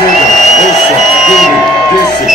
7, 8, 9, 10,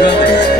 11, 12.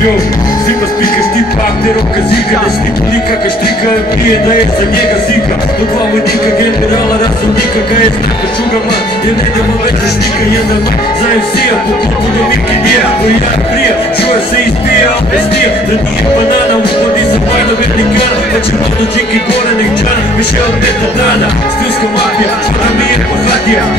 Йоу, сипа спика, штипа, актировка зика Да штип никак, штика, приеда е за njega zika До два войника, генерала, разумника, КС, като чугама Я не дава вече штика, я дама Знаем все, по клубу на вики, не, но я прия Чуя се изпия, без ние, да ни е банана, уходи за бай наверняка Će malo džiki gore džana. Više od meta dana. Stilska mafija, što mi je bohatija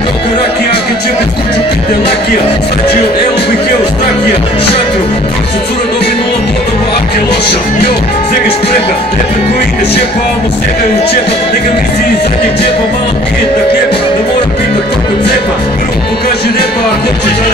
Mnogo rakija, kad će bez kuću pite lakija. Znači od Elbih je ostakija Šatru, su cura dovinula podova, ak je loša. Yo, zega šprega, reper koji ide šepa Amo sebe u čepa, neka misli iz zadnjeg džepa Mala pije da kljepa, da mora pitat kako cepa. Prvo pokaži repa, ako ćeš da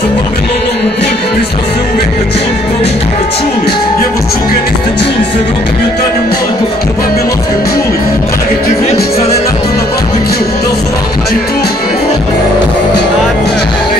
sa Babilonom u bulj Nismo se uvijek da čuli, pa da čuli Jevo ščuke niste čuli Se rogam jutarnju molitvu na Babilonske kuli Targeti vidi, sad je nakon na barbecue Da li su vakući tu?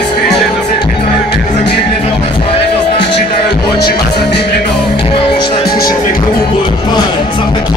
Iskrivljeno, zagrivljeno, spaljeno znači da je očima zadivljeno Imamo šta kušat neko u moju par Zapet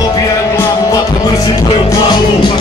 vatra mrzi tvoju glavu Pa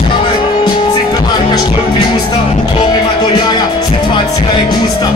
cipe marka što je mi usta U klopima do jaja, situacija je gusta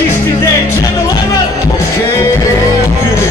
čisti day Channel 11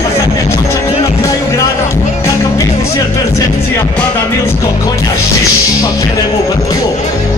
Pa sad ne čučak na kraju grada. Kakav biznis jer percepcija pada Milsko konja šiš? Pa perem u vrtlu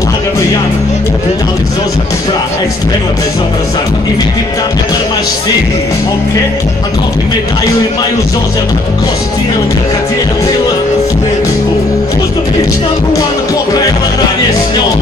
Lagano jan Pedali zozak bra Ekstremno bezobrazan I vidim da me drmaš ti Ok A kopi me daju imaju zoze Kosti ili kakatijel ili Svedu Uzdo bić na ruan Koga je ranije s njom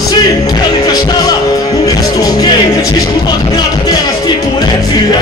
si Velika štala U mjestu okej Kad ćeš kupak grada Djela stipu reci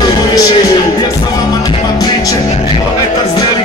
Prvo rješenje, jer sa vama nema priče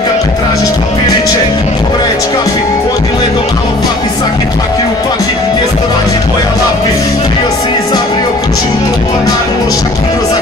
kad tražiš papiriće. Pobrajeć kapi, odi ledo malo papi Saki u paki, mjesto nađi tvoja lapi. Bio si i zabrio kuću u tom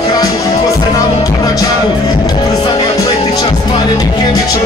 hranu, ko se navuku na džanu Ubrzani atletičar, spaljeni kemičar